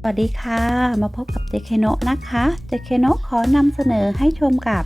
สวัสดีค่ะ มาพบกับเจเคโนะนะคะเจเคโนะขอนำเสนอให้ชมกับ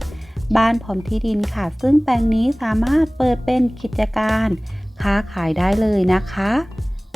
บ้านพร้อมที่ดินค่ะ ซึ่งแปลงนี้สามารถเปิดเป็นกิจการ ค้าขายได้เลยนะคะ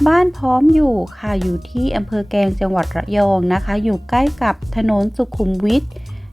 บ้านพร้อมอยู่ค่ะอยู่ที่อำเภอแกงจังหวัดระยองนะคะ อยู่ใกล้กับถนนสุขุมวิท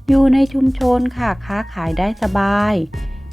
อยู่ในชุมชนค่ะค้าขายได้สบาย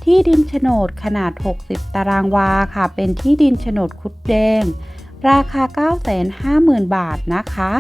ที่ดินโฉนดขนาด 60 ตารางวาค่ะ เป็นที่ดินโฉนดคุดแดง ราคา 950,000 บาทนะคะ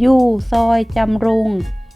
อยู่ซอยจำรุง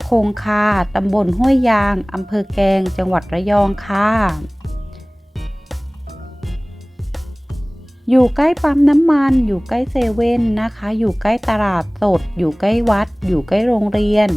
คงคาตำบลห้วยยางอำเภอแกง จังหวัดระยองค่ะ อยู่ใกล้ปั๊มน้ำมัน อยู่ใกล้เซเว่นนะคะ อยู่ใกล้ตลาดสด อยู่ใกล้วัด อยู่ใกล้โรงเรียน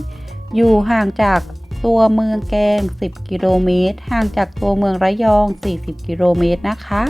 อยู่ห่างจากตัวเมืองแกง 10 กิโลเมตร ห่างจากตัวเมืองระยอง 40 กิโลเมตรนะคะ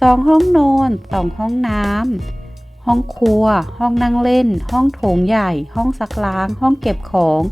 สองห้องนอนสองห้องน้ำ ห้องครัว ห้องนั่งเล่น ห้องโถงใหญ่ ห้องซักล้าง ห้องเก็บของ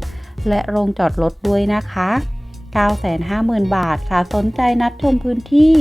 และโรงจอดรถด้วยนะคะ 950,000 บาทค่ะ สนใจนัดชมพื้นที่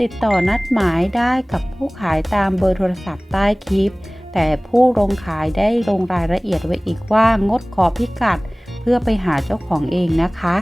ติดต่อนัดหมายได้กับผู้ขายตามเบอร์โทรศัพท์ใต้คลิป แต่ผู้ลงขายได้ลงรายละเอียดไว้อีกว่างดขอพิกัด เพื่อไปหาเจ้าของเองนะคะ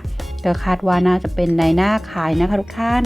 ก็คาดว่าน่าจะเป็นในหน้าขายนะคะทุกท่าน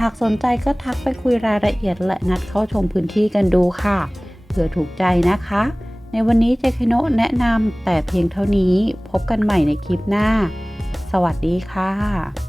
หากสนใจก็ทักไปคุยรายละเอียดและนัดเข้าชมพื้นที่กันดูค่ะ ผื่อถูกใจนะคะ ในวันนี้เจคโนแนะนำแต่เพียงเท่านี้พบกันใหม่ในคลิปหน้า สวัสดีค่ะ